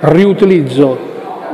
riutilizzo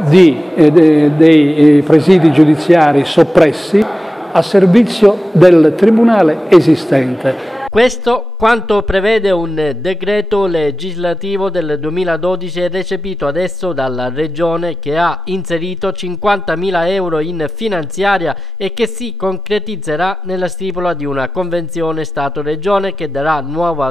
di, eh, de, dei eh, presidi giudiziari soppressi a servizio del Tribunale esistente. Questo quanto prevede un decreto legislativo del 2012 recepito adesso dalla Regione che ha inserito 50.000 euro in finanziaria e che si concretizzerà nella stipula di una convenzione Stato-Regione che darà nuova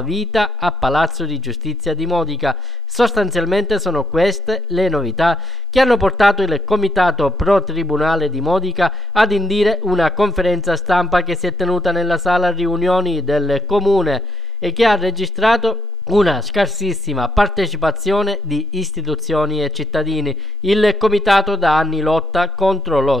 vita a Palazzo di Giustizia di Modica. Sostanzialmente sono queste le novità che hanno portato il Comitato Pro Tribunale di Modica ad indire una conferenza stampa che si è tenuta nella sala riunioni del Comitato comune e che ha registrato una scarsissima partecipazione di istituzioni e cittadini. Il comitato da anni lotta contro lo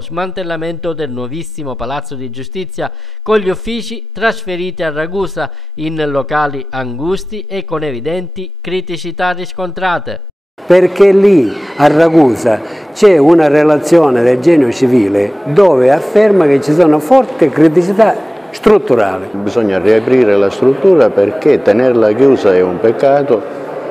smantellamento del nuovissimo Palazzo di Giustizia con gli uffici trasferiti a Ragusa in locali angusti e con evidenti criticità riscontrate. Perché lì a Ragusa c'è una relazione del genio civile dove afferma che ci sono forti criticità strutturale. Bisogna riaprire la struttura perché tenerla chiusa è un peccato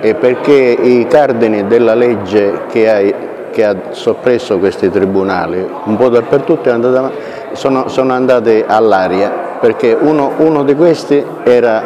e perché i cardini della legge che ha, che ha soppresso questi tribunali un po' dappertutto andata, sono, sono, andati all'aria perché uno, uno di questi era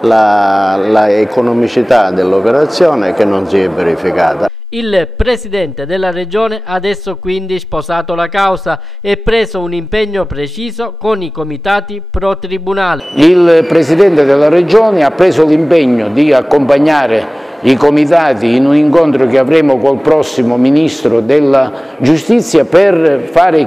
la, la economicità dell'operazione che non si è verificata. Il presidente della regione ha adesso quindi sposato la causa e preso un impegno preciso con i comitati pro tribunale. Il presidente della regione ha preso l'impegno di accompagnare i comitati in un incontro che avremo col prossimo Ministro della Giustizia per fare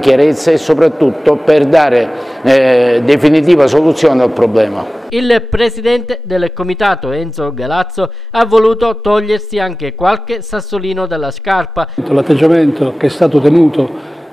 chiarezza e soprattutto per dare eh, definitiva soluzione al problema. Il presidente del comitato Enzo Galazzo ha voluto togliersi anche qualche sassolino dalla scarpa. L'atteggiamento che è stato tenuto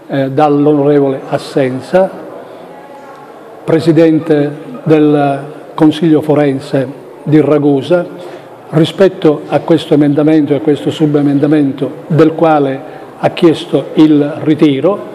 eh, dall'onorevole Assenza, presidente del Consiglio Forense di Ragusa, rispetto a questo emendamento e a questo subemendamento del quale ha chiesto il ritiro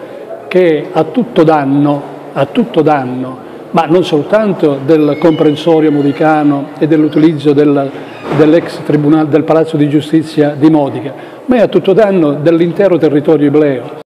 che a tutto danno, a tutto danno ma non soltanto del comprensorio modicano e dell'utilizzo del, dell'ex tribunale del Palazzo di Giustizia di Modica, ma è a tutto danno dell'intero territorio ibleo.